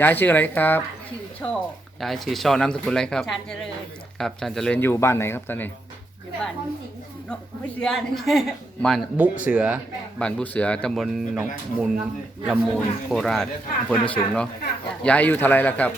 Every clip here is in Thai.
ยายชื่ออะไรครับชื่อโชคยายชื่อช่อนามสกุลอะไรครับชานเจริญครับอาจารย์เจริญอยู่บ้านไหนครับตอนนี้ อยู่บ้านนกไม่เดือนบ้านบุเสือบ้านบุเสือตำบลหนองมูลลำมูลโคราชอำเภอโนนสูงเนาะยายอายุเท่าไหรแล้วครับ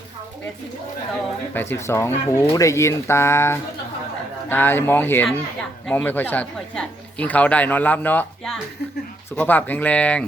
เป็นสิบสอง82 หูได้ยินตา ตามองเห็นมองไม่ค่อยชัดค่อยชัดกินข้าวได้นอนรับเนาะ จ้าสุขภาพแข็งแรง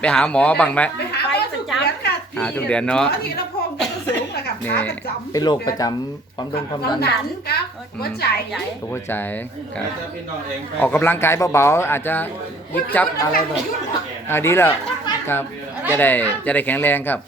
ไปหาหมอบ้างไหม ไปหาว่าสุกเดือนค่ะหาทุกเดือนเนาะทีละพงศ์ก็สูงเลยค่ะนี่ขาประจำเป็นโรคประจำความดงความควาดัมนดันกับหัวใจใหญ่ โรคหัวใจครับจะพี่น้องเองไปออกกำลังกายเบาๆอาจจะยิบจับอะไรแบบอ่าดีแล้วครับจะได้จะได้แข็งแรงครับ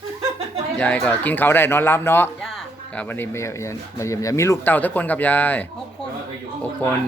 ยายก็กินเขาวได้นอนรับเนาะจ้าครับวันนี้มาเยี่ยมมาเยี่ยมยายมีลูกเต่าทุกคนครับยายหกคนโอ้คน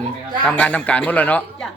ทำงานทำการหมดเลยเนาะจ้าอืม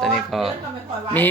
ตอนนี้ก็มี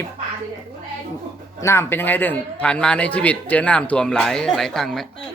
น้ำเป็นยังไงเด้งผ่านมาในชีวิตเจอน้ำท่วมหลายหลายครั้งไหมเออ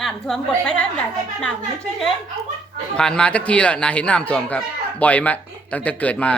น้ำท่วมบดไปได้ได้แต่น้ำไม่ใช่เองผ่านมาสักทีละนาเห็นน้ำท่วมครับ บ่อยไหมตั้งแต่เกิดมา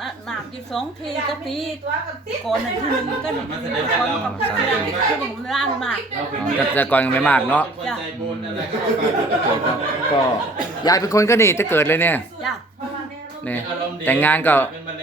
น้ำน้ำที่สองทีก็ปีก่อนหนึ่งที่หนึ่งก็หนึ่งที่หนึ่งคนกับที่หนึ่งที่หนึ่งล้านมากแต่แต่ก่อนก็ไม่มากเนาะคนใจบุญอะไรก็ครับก็ยายเป็นคนก็นี่จะเกิดเลยเนี่ยจ้าเนี่ยแต่งงานก็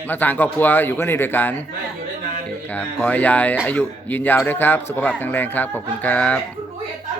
มาสร้างครอบครัวอยู่ก็นี่ด้วยกันแม่อยู่ได้นานโอเคครับขอให้ยายอายุยืนยาวด้วยครับ สุขภาพแข็งแรงครับ ขอบคุณครับรู้เหตุตอน